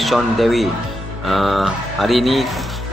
Sean Dewi. Uh, Hari ini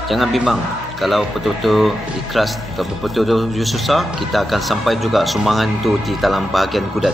Jangan bimbang. Kalau betul-betul ikhlas Atau betul-betul susah Kita akan sampai juga sumbangan itu Di dalam bahagian kudat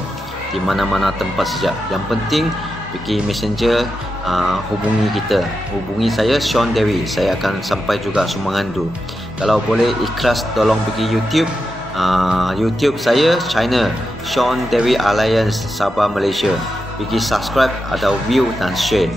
Di mana-mana tempat saja Yang penting Pergi messenger uh, Hubungi kita. Hubungi saya Sean Dewi. Saya akan sampai juga sumbangan itu Kalau boleh ikhlas Tolong pergi YouTube uh, YouTube saya China Sean Dewi Alliance Sabah Malaysia. Pergi subscribe atau view dan share.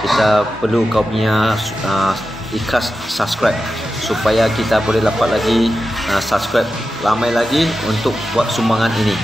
Kita perlu kau punya uh, ikhlas subscribe. Supaya kita boleh dapat lagi uh, subscribe ramai lagi untuk buat sumbangan ini.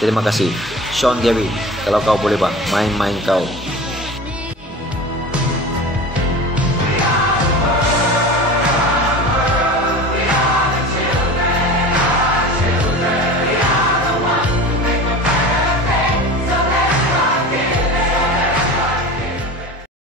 Terima kasih. Sean Dewi kalau kau boleh bang main-main kau